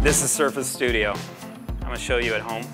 This is Surface Studio. I'm gonna show you at home.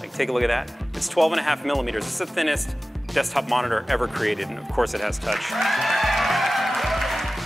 Like, take a look at that. It's 12 and a half millimeters. It's the thinnest desktop monitor ever created, and of course it has touch.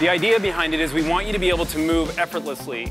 The idea behind it is we want you to be able to move effortlessly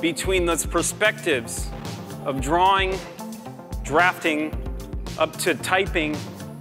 between those perspectives of drawing, drafting, up to typing,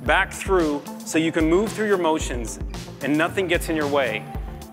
back through, so you can move through your motions and nothing gets in your way.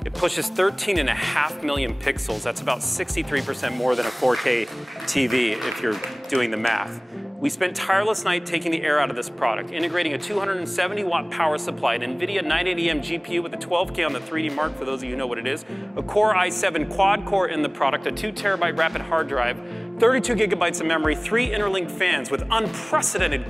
It pushes 13 and a half million pixels. That's about 63% more than a 4K TV if you're doing the math. We spent tireless night taking the air out of this product, integrating a 270 watt power supply, an NVIDIA 980M GPU with a 12K on the 3D Mark, for those of you who know what it is, a Core i7 quad core in the product, a two terabyte rapid hard drive, 32 gigabytes of memory, three interlinked fans with unprecedented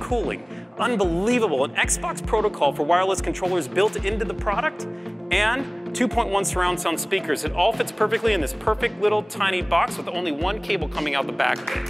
cooling, unbelievable, an Xbox protocol for wireless controllers built into the product, and 2.1 surround sound speakers. It all fits perfectly in this perfect little tiny box with only one cable coming out the back of it.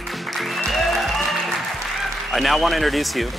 I now want to introduce you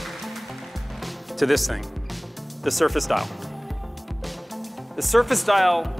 to this thing, the Surface Dial. The Surface Dial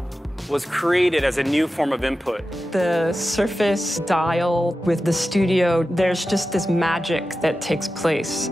was created as a new form of input. The Surface Dial with the studio, there's just this magic that takes place.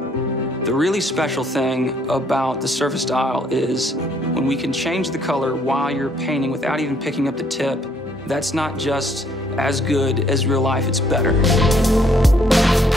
The really special thing about the Surface Dial is when we can change the color while you're painting without even picking up the tip, that's not just as good as real life, it's better.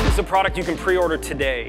It's a product you can pre-order today.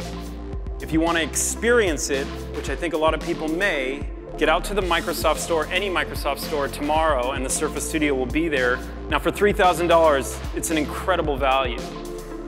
If you want to experience it, which I think a lot of people may, get out to the Microsoft store, any Microsoft store tomorrow, and the Surface Studio will be there. Now for $3,000, it's an incredible value.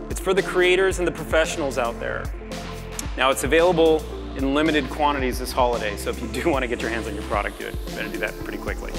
It's for the creators and the professionals out there. Now it's available in limited quantities this holiday, so if you do want to get your hands on your product. You better do that pretty quickly.